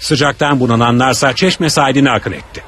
Sıcaktan bunananlarsa çeşme sahiline akın etti.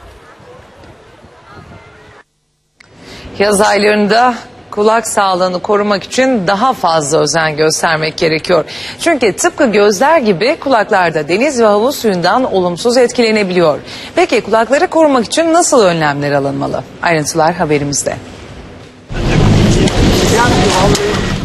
Yaz aylarında kulak sağlığını korumak için daha fazla özen göstermek gerekiyor. Çünkü tıpkı gözler gibi kulaklar da deniz ve havuz suyundan olumsuz etkilenebiliyor. Peki kulakları korumak için nasıl önlemler alınmalı? Ayrıntılar haberimizde.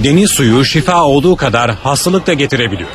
Deniz suyu şifa olduğu kadar hastalık da getirebiliyor.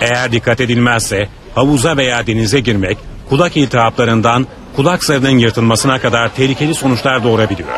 Eğer dikkat edilmezse havuza veya denize girmek kulak iltihaplarından kulak zarının yırtılmasına kadar tehlikeli sonuçlar doğurabiliyor.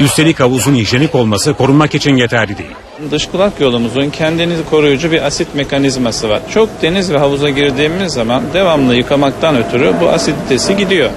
Üstelik havuzun hijyenik olması korunmak için yeterli değil. Dış kulak yolumuzun kendini koruyucu bir asit mekanizması var. Çok deniz ve havuza girdiğimiz zaman devamlı yıkamaktan ötürü bu asiditesi gidiyor.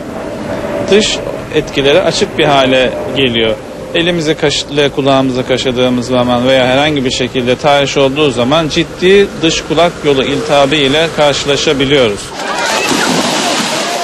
Dış etkileri açık bir hale geliyor. Elimizi kaşıkla kulağımızı kaşıdığımız zaman veya herhangi bir şekilde tahriş olduğu zaman ciddi dış kulak yolu iltihabı ile karşılaşabiliyoruz.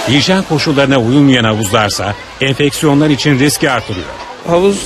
Hijyen koşullarına uyulmayan havuzlarsa enfeksiyonlar için riski artırıyor. Havuz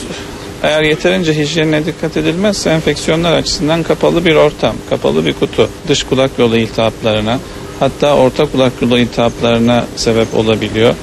eğer yeterince hijyenine dikkat edilmezse enfeksiyonlar açısından kapalı bir ortam, kapalı bir kutu. Dış kulak yolu iltihaplarına hatta orta kulak yolu iltihaplarına sebep olabiliyor.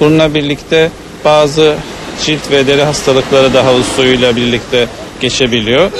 Bununla birlikte bazı cilt ve deri hastalıkları da havuz suyuyla birlikte geçebiliyor.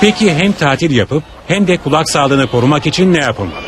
Peki hem tatil yapıp hem de kulak sağlığını korumak için ne yapılmalı?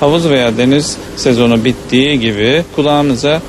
Havuz veya deniz sezonu bittiği gibi kulağımıza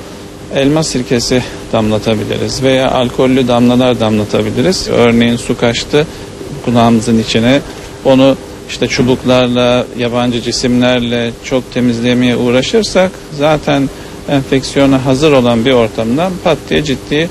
elma sirkesi damlatabiliriz veya alkollü damlalar damlatabiliriz. Örneğin su kaçtı kulağımızın içine onu işte çubuklarla, yabancı cisimlerle çok temizlemeye uğraşırsak zaten enfeksiyona hazır olan bir ortamdan pat diye ciddi e,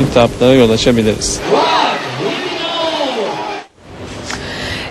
iltihaplara yol açabiliriz.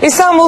İstanbul